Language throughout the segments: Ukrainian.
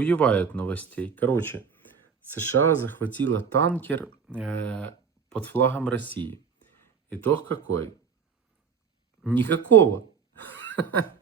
охуевает новостей. Короче, США захватила танкер э, под флагом России. Итог какой? Никакого.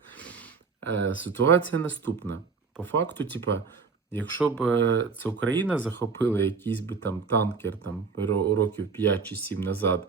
Е, Ситуація наступна. По факту, типа, якщо б е, це Україна захопила якийсь би там танкер там років 5 чи 7 назад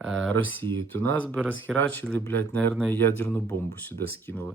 е, Росії, то нас би розхерачили, блядь, наверное, ядерну бомбу сюди скинули.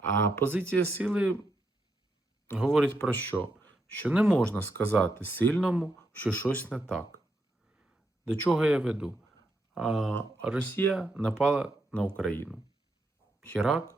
А позиція сили говорить про що? Що не можна сказати сильному, що щось не так. До чого я веду? А, Росія напала на Україну. Хірак,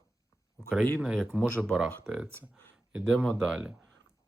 Україна як може барахтається. Ідемо далі.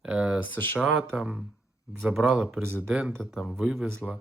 Е, США там забрала президента, там вивезла,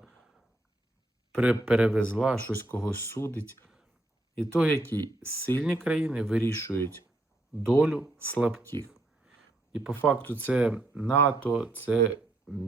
перевезла, щось когось судить. І то, які сильні країни вирішують долю слабких. І по факту це НАТО, це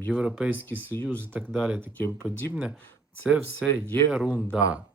Європейський Союз і так далі, таке подібне. Це все єрунда.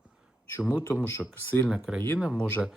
Чому? Тому що сильна країна може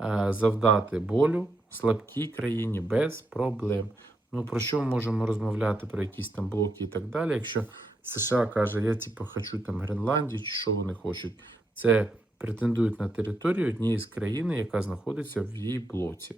е, завдати болю слабкій країні без проблем. Ну про що ми можемо розмовляти про якісь там блоки і так далі? Якщо США каже, я типу хочу там Гренландію, чи що вони хочуть, це претендують на територію однієї з країн, яка знаходиться в її блоці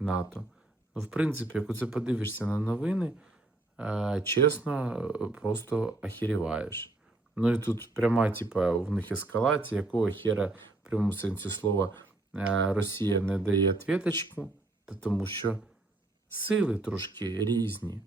НАТО. Ну, в принципі, як оце подивишся на новини, е, чесно, е, просто охеріваєш. Ну і тут пряма, типа, в них ескалація, якого хера в прямому сенсі слова е, Росія не дає ответочку, та тому що сили трошки різні.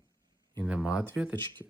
І нема ответочки.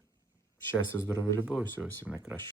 Щастя, здоров'я, любові, всього всім найкраще.